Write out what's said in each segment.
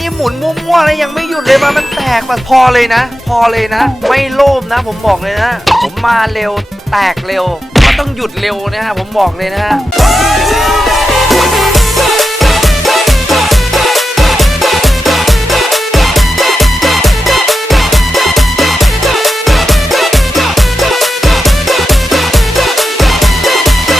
นี่หมุนมั่วๆเลยยังไม่หยุดเลยมามันแตกมาพอเลยนะ พอเลยนะ ไม่โลภนะ ผมบอกเลยนะ ผมมาเร็วแตกเร็วก็ต้องหยุดเร็วนะฮะผมบอกเลยนะฮะ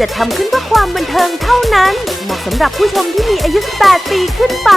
จะทำขึ้นเพื่อความบันเทิงเท่านั้น เหมาะสำหรับผู้ชมที่มีอายุ 18 ปีขึ้นไป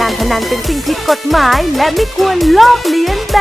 การพนันเป็นสิ่งผิดกฎหมายและไม่ควรลอกเลียนแบ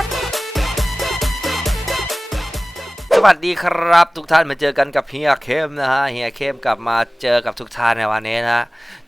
บ สวัสดีครับ ทุกท่านมาเจอกันกับเฮียเข้มนะฮะเฮียเข้มกลับมาเจอกับทุกท่านในวันนี้นะ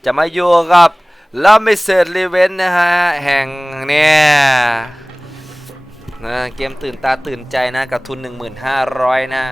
จะมาอยู่กับลามิเซตรีเวนนะฮะแห่งเนี่ยนะเกมตื่นตาตื่นใจนะกับทุน 1500 นะ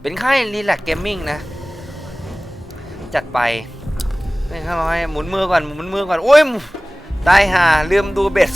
เป็นค่ายรีแลกเกมมิ่งนะ จัดไปไม่ห้าร้อยหมุนมือก่อน หมุนมือก่อนโอ้ยได้ห่าลืมดูเบ็ด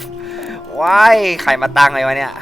250ว้ายใครมาตั้งเลยวะเนี่ย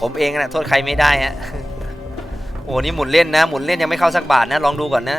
ผมเองนะโทษใครไม่ได้ฮะโอ้นี่หมุนเล่นนะ หมุนเล่นยังไม่เข้าสักบาทนะ ลองดูก่อนนะ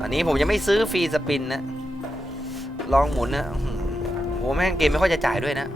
อันนี้ผมยังไม่ซื้อฟรีสปินนะ ลองหมุนนะโอ้แม่งเกมไม่ค่อยจะจ่ายด้วยนะ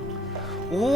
อู้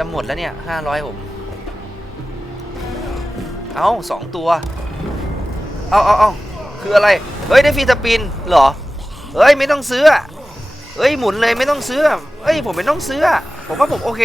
จะหมดแล้วเนี่ยห้าร้อยผม เอาสองตัว เอาเอาเอาคืออะไร เฮ้ย ได้ฟรีสปินเหรอ เฮ้ย ไม่ต้องซื้อเฮ้ย หมุนเลยไม่ต้องซื้อเฮ้ย ผมไม่ต้องซื้อ ผมว่าผมโอเค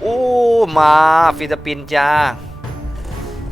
โอ้ มาฟรีสปินจ้า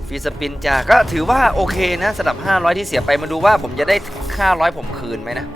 ฟรีสปินจ้าก็ถือว่าโอเคนะสำหรับ 500 ที่เสียไปมาดูว่าผมจะได้ 500 ผมคืนไหมนะ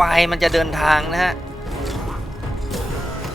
วายมันจะเดินทางนะฮะ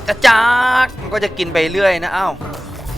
กระจากมันก็จะกินไปเรื่อยนะอ้าว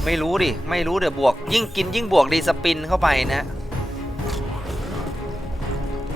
ไม่รู้ดิไม่รู้เดี๋ยวบวก ยิ่งกินยิ่งบวกดีสปินเข้าไปนะ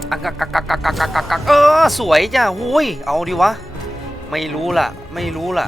อักกักกักกักกักกักกักเออสวยจ้ะหุยเอาดิวะ ไม่รู้ล่ะ ไม่รู้ล่ะ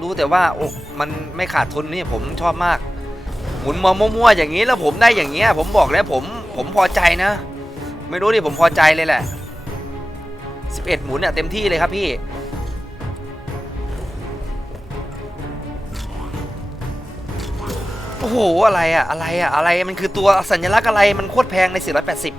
รู้แต่ว่าโอ้มันไม่ขาดทุนนี่ผมชอบมาก หมุนมามั่วๆอย่างนี้แล้วผมได้อย่างเงี้ยผมบอกแล้วผมผมพอใจนะ ไม่รู้ดิผมพอใจเลยแหละ 11 หมุนเนี่ยเต็มที่เลยครับพี่ โอ้โห อะไรอะอะไรอะอะไร มันคือตัวสัญลักษณ์อะไร มันโคตรแพงใน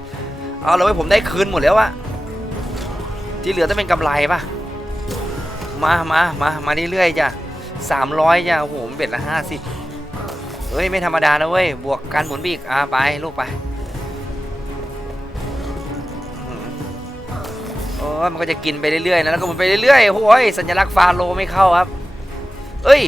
480 เอาเลยผมได้คืนหมดแล้วอะที่เหลือต้องเป็นกำไรปะมามามามาเรื่อยๆจ้ะ300จ้ะโอ้โหมันเบ็ดละ50เฮ้ย ไม่ธรรมดานะเว้ย บวกการหมุนไปอีกอ่าไป ลูกไปโอ้มันก็จะกินไปเรื่อยๆนะแล้วก็หมุนไปเรื่อยๆโอ้ยสัญลักษณ์ฟาโลไม่เข้าครับ เอ้ย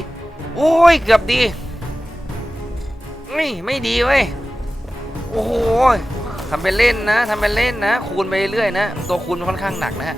โอ้ย เกือบดี ไม่ไม่ดีเว้ย โอ้โหทำเป็นเล่นนะทำเป็นเล่นนะ คูณไปเรื่อยนะ ตัวคูณมันค่อนข้างหนักนะฮะ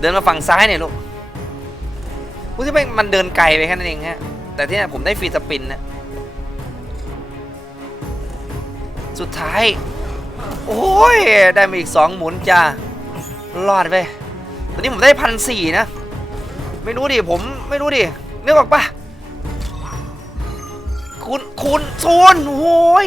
เดินมาฝั่งซ้ายเนี่ยลูกผู้ที่มันเดินไกลไปแค่นั้นเองฮะ แต่ที่นี่ผมได้ฟรีสปินนะ สุดท้าย โอ้ย ได้มาอีกสองหมุนจ้ารอดไปตอนนี้ผมได้พันสี่นะ ไม่รู้ดิ ผมไม่รู้ดินึกออกปะ คุณคุณโซนโอ้ย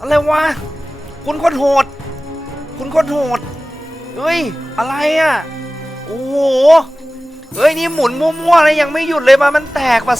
อะไรวะ คุณโคตรโหด คุณโคตรโหดเฮ้ย อะไรอะ โอ้โห เฮ้ย นี่หมุนมั่วๆเลยยังไม่หยุดเลยมามันแตกว่า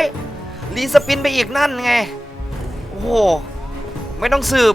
2,100 รีสปินไปอีกนั่นไง โอ้โห ไม่ต้องสืบ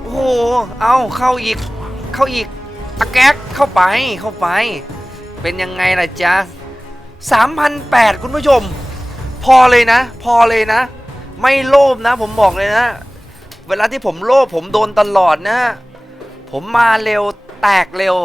โอ้โห เอาเข้าอีก เข้าอีกอะแก๊กเข้าไปเข้าไป เป็นยังไงล่ะจ๊ะ3,800 คุณผู้ชม พอเลยนะ พอเลยนะ ไม่โลภนะ ผมบอกเลยนะ เวลาที่ผมโลภผมโดนตลอดนะ ผมมาเร็วแตกเร็ว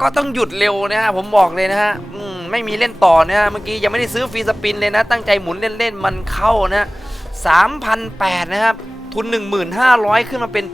ก็ต้องหยุดเร็วนะฮะผมบอกเลยนะฮะไม่มีเล่นต่อนะฮะเมื่อกี้ยังไม่ได้ซื้อฟรีสปินเลยนะ ตั้งใจหมุนเล่นๆมันเข้านะสามพันแปดนะครับ ทุน 1,500 ขึ้นมาเป็น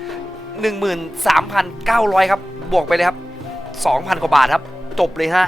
13,900 ครับ บวกไปเลยครับ 2,000 กว่าบาทครับ จบเลยฮะ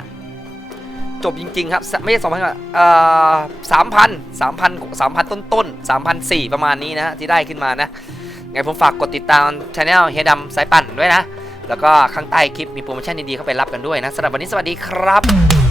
จบจริง ๆ ครับ ไม่ใช่สองพันเอ่อสามพันสามพันสามพันต้นต้นสามพันสี่ประมาณนี้นะฮะที่ได้ขึ้นมานะไงผมฝากกดติดตามช anel เฮียดำสายปั่นด้วยนะ แล้วก็ข้างใต้คลิปมีโปรโมชั่นดีๆเข้าไปรับกันด้วยนะสำหรับวันนี้สวัสดีครับ